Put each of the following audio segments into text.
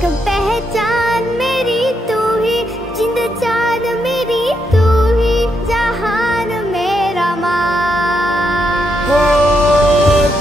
एक पहचान मेरी तू ही, जिंद जान मेरी तू ही, जहान मेरा माँ। हो,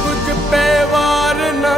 तुझ ना,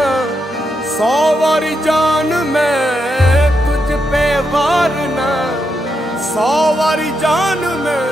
सौ वारी जान मैं कुछ पे वार ना, सौ वारी जान मैं,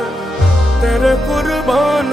तेरे कुर्बान